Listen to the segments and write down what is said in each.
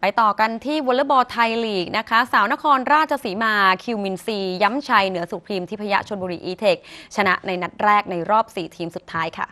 ไปต่อกันที่วอลเลย์บอลไทยลีกนะคะ สาวนครราชสีมาคิวมินซี ย้ำชัยเหนือสุพรีมทิพยะชนบุรีอีเทค ชนะในนัดแรกในรอบ 4 ทีมสุดท้ายค่ะ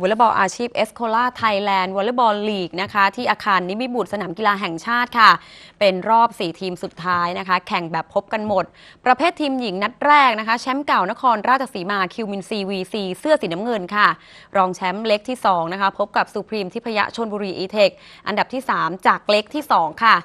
วอลเลย์บอลอาชีพเอสโคลาไทยแลนด์วอลเลย์บอลลีกนะคะที่อาคารนิมิบุตรสนามกีฬาแห่งชาติค่ะ เป็นรอบ 4 ทีมสุดท้ายนะคะ แข่งแบบพบกันหมด ประเภททีมหญิงนัดแรกนะคะ แชมป์เก่านครราชสีมาคิวมินซีวีซีเสื้อสีน้ำเงินค่ะ รองแชมป์เล็กที่ 2 นะคะ พบกับสุพรีมทิพยะชนบุรีอีเทคอันดับที่ 3 จากเล็กที่ 2 ค่ะ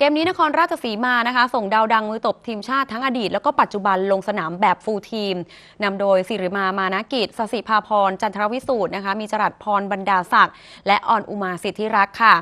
เกมนี้นครราชสีมานะคะ ส่งดาวดังมือตบทีมชาติทั้งอดีต แล้วก็ปัจจุบันลงสนามแบบฟูลทีมนำโดยสิริมามานากิจสสิภาพร จันทรวิสูตรนะคะ มีจรัสพรบรรดาศักดิ์และออนอุมาสิทธิรักษ์ค่ะ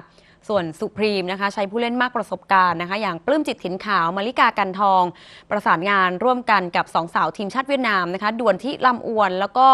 ส่วนสุพรีมนะคะใช้ผู้เล่นมากประสบการณ์นะคะ อย่างปลื้มจิตถิ่นขาวมาริกากันทอง ประสานงานร่วมกันกับสองสาวทีมชาติเวียดนามนะคะดวนที่ลำอวนแล้วก็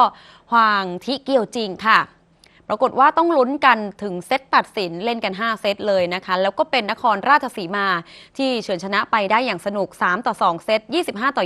ฮวางทิเกียวจริงค่ะ ปรากฏว่าต้องลุ้นกันถึงเซตตัดสินเล่นกัน 5 เซตเลยนะคะ แล้วก็เป็นนครราชสีมาที่เฉือนชนะไปได้อย่างสนุก 3 ต่อ 2 เซต 25 ต่อ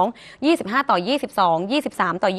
22 25 ต่อ 22 23 ต่อ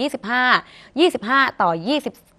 25 25 ต่อ 20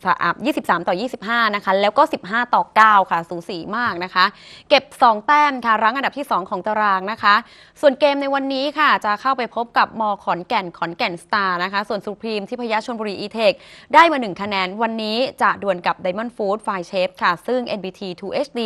23 ต่อ 25 นะคะ แล้วก็ 15 ต่อ 9 ค่ะ สูสีมากนะคะ เก็บ 2 แต้มค่ะ รั้งอันดับที่ 2 ของตารางนะคะ ส่วนเกมในวันนี้ค่ะ จะเข้าไปพบกับมขอนแก่นขอนแก่นสตาร์นะคะ ส่วนสุพรีมที่พยาชนบุรีอีเทคได้มา 1 คะแนน วันนี้จะดวลกับ Diamond Food f i r e Chef ค่ะ ซึ่ง NBT 2 HD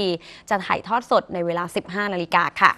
จะถ่ายทอดสดในเวลา 15 นาฬิกาค่ะ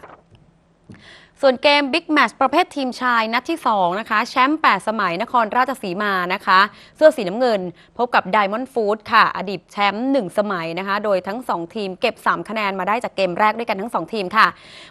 ส่วนเกม Big Match ประเภททีมชายนัดที่ 2 นะคะ แชมป์ 8 สมัยนครราชสีมานะคะ เสื้อสีน้ำเงิน พบกับ Diamond Food ค่ะ อดีตแชมป์ 1 สมัยนะคะ โดยทั้ง 2 ทีมเก็บ 3 คะแนนมาได้จากเกมแรกด้วยกันทั้ง 2 ทีมค่ะ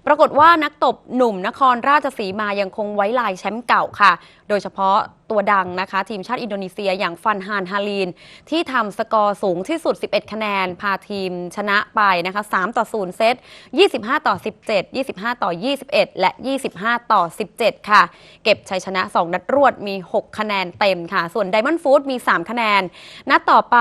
ปรากฏว่านักตบหนุ่มนครราชสีมายังคงไว้ลายแชมป์เก่าค่ะ โดยเฉพาะตัวดังนะคะ ทีมชาติอินโดนีเซียอย่างฟันฮานฮาลีน ที่ทำสกอร์สูงที่สุด 11 คะแนน พาทีมชนะไปนะคะ 3 ต่อ 0 เซต 25 ต่อ 17 25 ต่อ 21 และ25 ต่อ 17 ค่ะ เก็บชัยชนะ 2 นัดรวดมี 6 คะแนนเต็มค่ะ ส่วน Diamond Food มี 3 คะแนน นัดต่อไป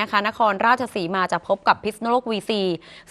นะคะ นครราชสีมาจะพบกับพิษณุโลกวีซี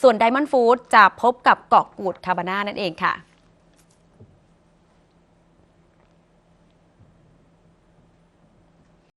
ส่วน Diamond Food จะพบกับเกาะกูดคาบาน่านั่นเองค่ะ